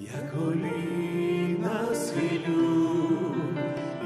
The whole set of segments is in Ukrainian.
я коліна схилю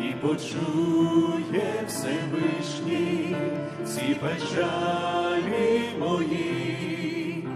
і почує Всевишній всі печалі мої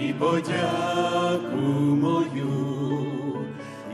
і подяку мою,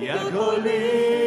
я коліна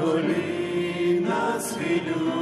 коліна схилю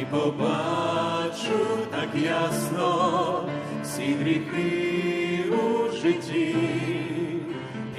і побачу так ясно всі гріхи у житті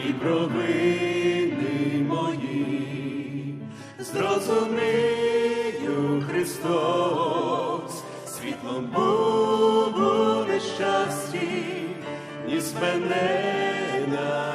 і провини мої. Зрозумію Христос, світлом буду нещасті, ніс мене на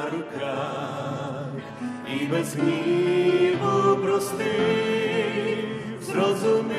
без гніву простив, зрозумію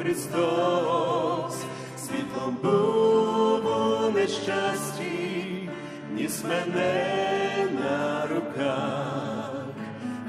Христос, світлом був у нещасті, ніс мене на руках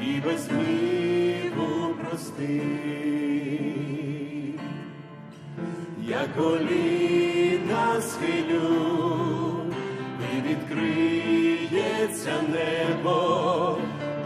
і без гніву простив. Я коліна схилю, і відкриється небо,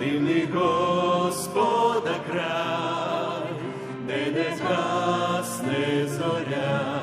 дивний Господа край, де не згасне зоря,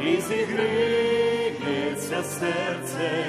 і зігріється серце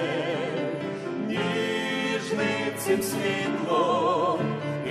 ніжним цим світлом,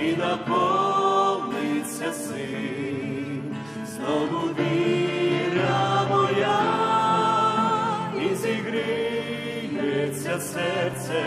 і наповниться син, знову віра моя, і зігріється серце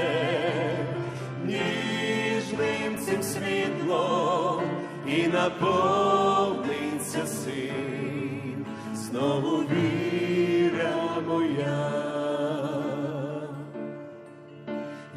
світлом, і наповниться син, знову віра моя.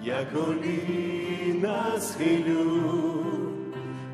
Я коліна схилю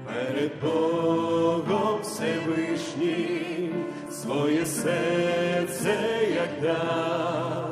перед Богом Всевишнім, своє серце, як дар,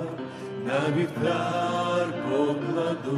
на вівтар покладу,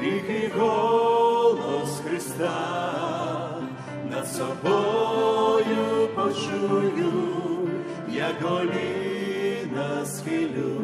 тихий голос Христа над собою почую, я коліна схилю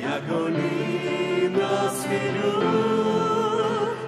я коліна схилю,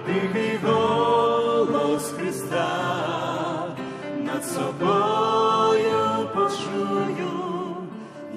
тихий голос Христа над собою почую,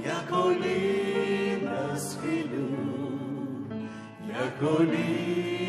я коліна схилю, я коліна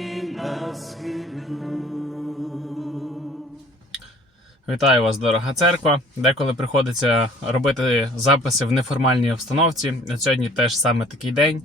Вітаю вас, дорога церква. Деколи приходиться робити записи в неформальній обстановці. Сьогодні теж саме такий день.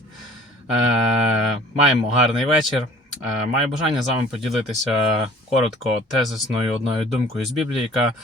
Е, маємо гарний вечір. Е, маю бажання з вами поділитися коротко тезисною одною думкою з Біблії, яка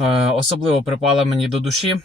е, особливо припала мені до душі.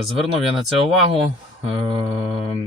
Звернув я на це увагу,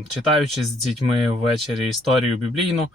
читаючи з дітьми ввечері історію біблійну,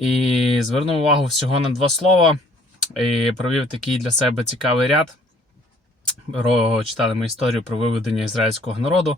і звернув увагу всього на два слова і провів такий для себе цікавий ряд. Читали ми історію про виведення ізраїльського народу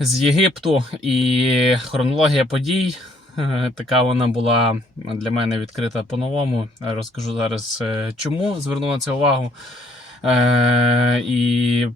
з Єгипту і хронологія подій. е, Така вона була для мене відкрита по-новому. Розкажу зараз, е, чому звернув на це увагу. Е, І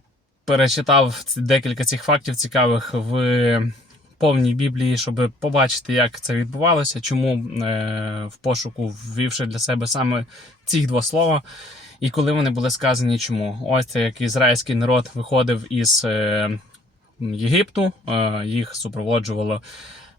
перечитав декілька цих фактів цікавих в повній Біблії, щоб побачити, як це відбувалося, чому е, в пошуку ввівши для себе саме ці два слова, і коли вони були сказані, чому. Ось це як ізраїльський народ виходив із е, Єгипту, е, їх супроводжувало.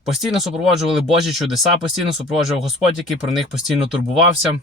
Постійно супроводжували Божі чудеса, постійно супроводжував Господь, який про них постійно турбувався.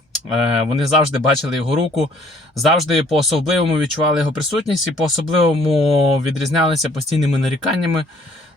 Вони завжди бачили його руку, завжди по-особливому відчували його присутність і по-особливому відрізнялися постійними наріканнями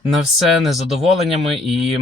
на все, незадоволеннями. І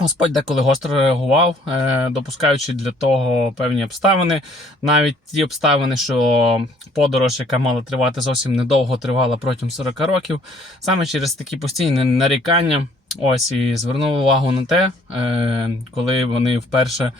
Господь деколи гостро реагував, е, допускаючи для того певні обставини. Навіть ті обставини, що подорож, яка мала тривати зовсім недовго, тривала протягом 40 років, саме через такі постійні нарікання. Ось і звернув увагу на те, е, коли вони вперше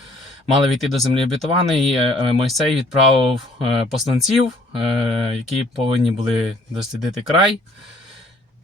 мали війти до землі обітованої, е, Мойсей відправив посланців, які повинні були дослідити край.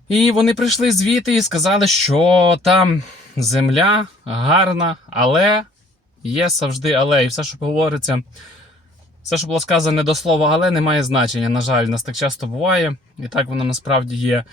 І вони прийшли звідти і сказали, що там земля гарна, але є завжди але. І все, що говориться, все, що було сказане до слова, але не має значення. На жаль, нас так часто буває, і так воно насправді є.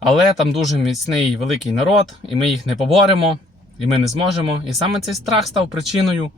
Але там дуже міцний великий народ, і ми їх не поборемо, і ми не зможемо. І саме цей страх став причиною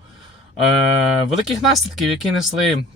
е, великих наслідків, які несли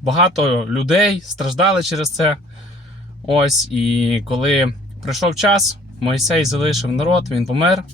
багато людей, страждали через це. Ось, і коли прийшов час, Мойсей залишив народ, він помер.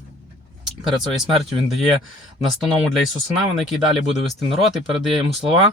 Перед своєю смертю він дає настанову для Ісуса Навина, який далі буде вести народ, і передає йому слова,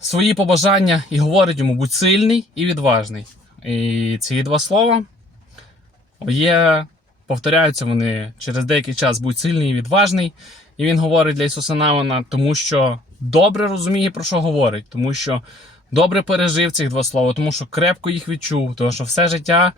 свої побажання, і говорить йому: будь сильний і відважний. І ці два слова є, повторяються вони через деякий час: будь сильний і відважний. І він говорить для Ісуса Навина, тому що добре розуміє, про що говорить, тому що добре пережив цих два слова, тому що крепко їх відчув, тому що все життя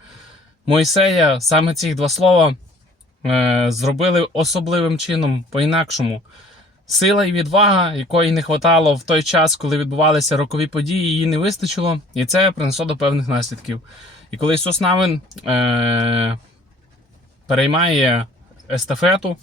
Мойсея саме ці два слова е, зробили особливим чином по-інакшому. Сила і відвага, якої не хватало в той час, коли відбувалися рокові події, її не вистачило, і це принесло до певних наслідків. І коли Ісус Навин е, переймає естафету,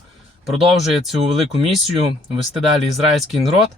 продовжує цю велику місію вести далі ізраїльський народ.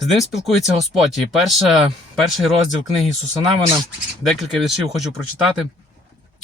З ним спілкується Господь. І перша, перший розділ книги Ісуса Навина, декілька віршів хочу прочитати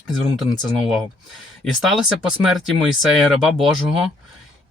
і звернути на це знову увагу. І сталося по смерті Моїсея, раба Божого,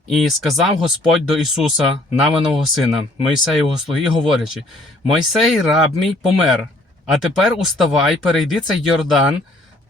і сказав Господь до Ісуса, Навиного сина, Моїсеєвого слуги, говорячи: Мойсей, раб мій, помер. А тепер уставай, перейди цей Йордан,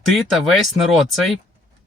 ти та весь народ цей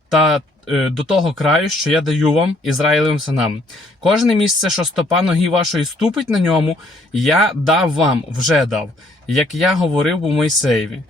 та е, до того краю, що я даю вам, Ізраїлевим синам. Кожне місце, що стопа ноги вашої ступить на ньому, я дав вам, вже дав, як я говорив у Мойсеєві.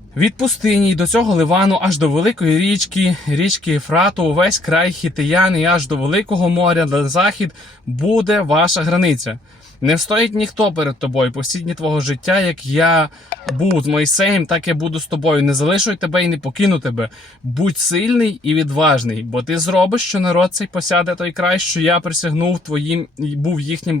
Від пустині до цього Ливану аж до великої річки, річки Ефрату, увесь край Хітиян і аж до Великого моря на захід буде ваша границя. Не встоїть ніхто перед тобою по всі дні твого життя, як я був з Мойсеєм, так я буду з тобою. Не залишу тебе і не покину тебе. Будь сильний і відважний, бо ти зробиш, що народ цей посяде той край, що я присягнув твоїм і був їхнім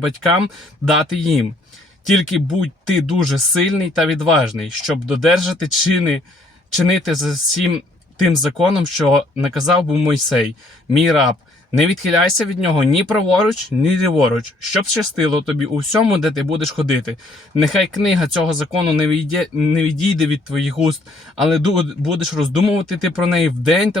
батькам дати їм. Тільки будь ти дуже сильний та відважний, щоб додержати чини, чинити за всім тим законом, що наказав був Мойсей, мій раб. Не відхиляйся від нього ні праворуч, ні ліворуч, щоб щастило тобі у всьому, де ти будеш ходити. Нехай книга цього закону не відійде, не відійде від твоїх уст, але будеш роздумувати ти про неї вдень та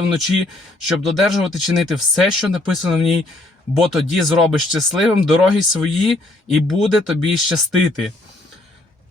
вночі, щоб додержувати чинити все, що написано в ній, бо тоді зробиш щасливим дороги свої, і буде тобі щастити.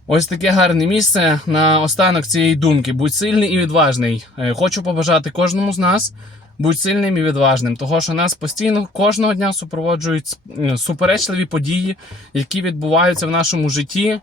Ось таке гарне місце на останок цієї думки. Будь сильний і відважний. Е, Хочу побажати кожному з нас. Будь сильним і відважним, того що нас постійно кожного дня супроводжують суперечливі події, які відбуваються в нашому житті.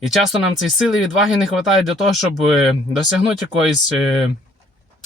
І часто нам цієї сили відваги не вистачає для того, щоб е, досягнути якоїсь е,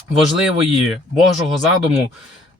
важливої Божого задуму.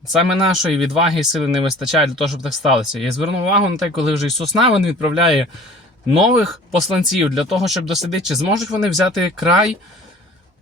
Саме нашої відваги і сили не вистачає для того, щоб так сталося. Я звернув увагу на те, коли вже Ісус Навин відправляє нових посланців для того, щоб дослідити, чи зможуть вони взяти край,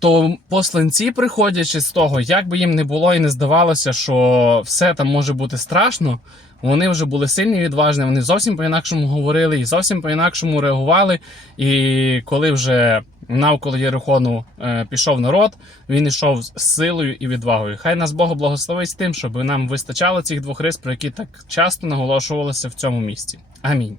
то посланці, приходячи з того, як би їм не було і не здавалося, що все там може бути страшно, вони вже були сильні і відважні, вони зовсім по-інакшому говорили і зовсім по-інакшому реагували. І коли вже навколо Єрихону е, пішов народ, він йшов з силою і відвагою. Хай нас Бог благословить тим, щоб нам вистачало цих двох рис, про які так часто наголошувалося в цьому місці. Амінь.